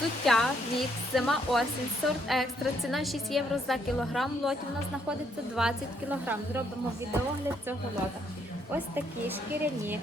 Взуття, мікс, зима, осінь, сорт екстра, ціна 6 євро за кілограм. Лоті у нас знаходиться 20 кілограм. Зробимо відеогляд цього лота. Ось такі шкіряні,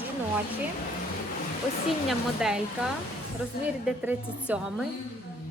жіночі, осіння моделька, розмір йде 37.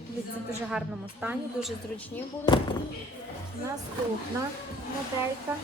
Дивіться, в дуже гарному стані, дуже зручні будуть. Наступна моделька.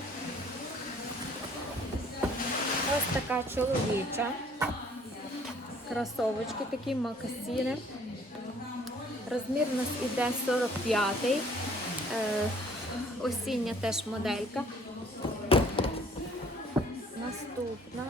Ось така чоловіча. Кросовочки, такі макасіни. Розмір у нас іде 45-й. Е, осіння теж моделька. Наступна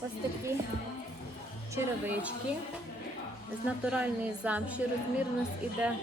ось такі черевички з натуральної замші. Розмір у нас іде,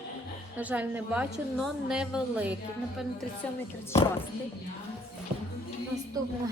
на жаль, не бачу, але невеликий. Напевно, 37-36. Наступна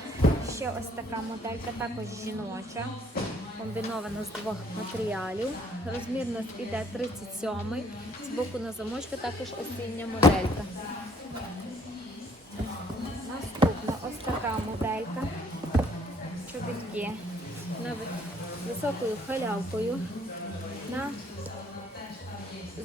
ще ось така моделька, також жіноча, комбінована з двох матеріалів. Розмір у нас іде 37 з боку на замочку також осіння моделька. Наступна ось така моделька. Чобітки ви- високою халявкою. На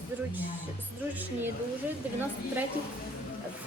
зруч... зручні дуже 93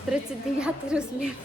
39 розмір.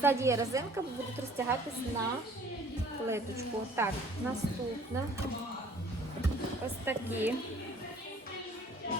Ззаді є резинка, будуть розтягатись на плиточку. Так, наступна. Ось такі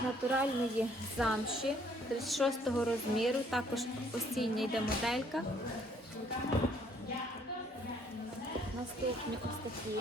з натуральної замші 36 розміру. Також осіння йде моделька. Наступні ось такі.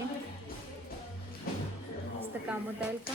Ось така моделька.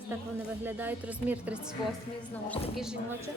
Ось так вони виглядають. Розмір 38, знову ж таки жіноча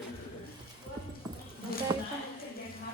моделька.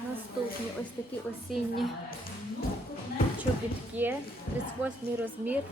Наступні ось такі осінні чобітки, 38 розмір,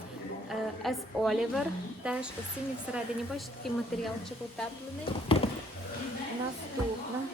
е, S Oliver, теж осінні всередині. Бачите, такий матеріалчик утеплений. Наступна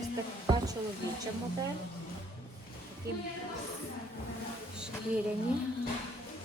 ось така чоловіча модель. Такі шкіряні.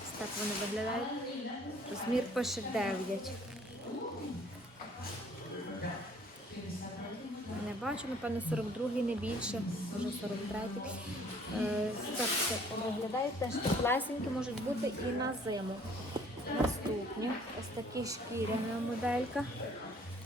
Ось так вони виглядають. Розмір пише 9. Не бачу, напевно, 42-й, не більше, може 43-й. Е, Так, це виглядає теж теплесенькі, можуть бути і на зиму. Наступні ось такі шкіряна моделька.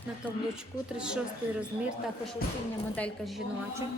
На каблучку 36 розмір, також осіння моделька жіноча.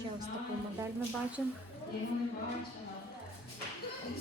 Ще ось таку модель ми бачимо.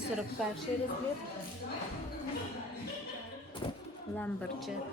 41 розмір. Ламберчик.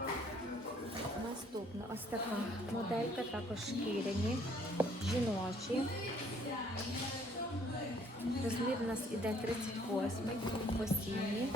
Наступна ось така моделька, також шкіряні, жіночі. Розмір у нас іде 38 осінній.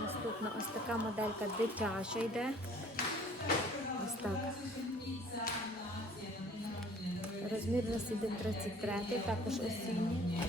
Наступна ось така моделька дитяча йде. Ось так. Розмір у нас іде 33, також осінній.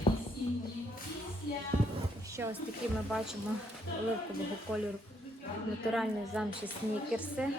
Ще ось такі ми бачимо оливкового кольору натуральні замші снікерси.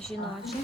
Жіночі.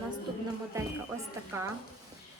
Наступна моделька ось така.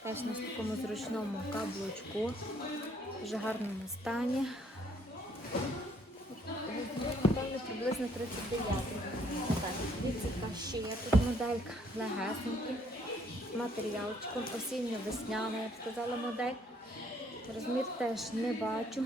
Теж на такому зручному каблучку. В дуже гарному стані. Розмір, приблизно 39. Так, дивіться, ще є тут моделька легесенькі. Матеріалчиком. Осінньо-весняна, я б сказала, модель. Розмір теж не бачу.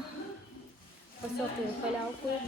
Високою халявкою,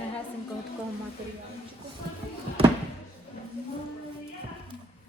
легесенького такого матеріалчику.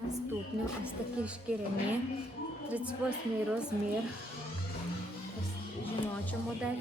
Наступні ось такі шкіряні, 38 розмір. Ось жіноча модель.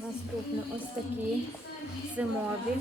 Наступні ось такі зимові.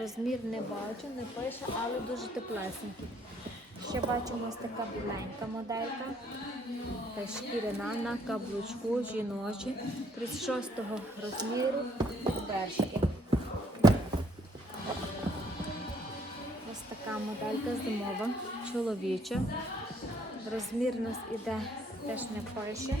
Розмір не бачу, не пише, але дуже теплесенький. Ще бачимо ось така біленька моделька. Та шкіряна на каблучку жіночі 36 розміру бершки. Ось така моделька зимова, чоловіча. Розмір у нас іде теж не пише.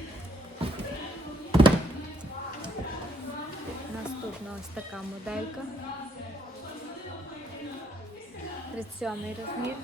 Наступна ось така моделька. 37 розмір.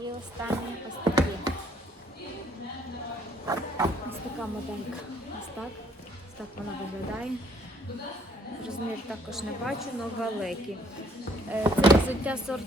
І останні ось такі. Ось така моделька. Ось так. Ось так вона виглядає. Розмір також не бачу, але великий. Е, Це взуття сорту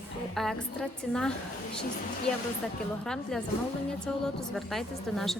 екстра. Ціна 6 євро за кілограм. Для замовлення цього лоту звертайтесь до наших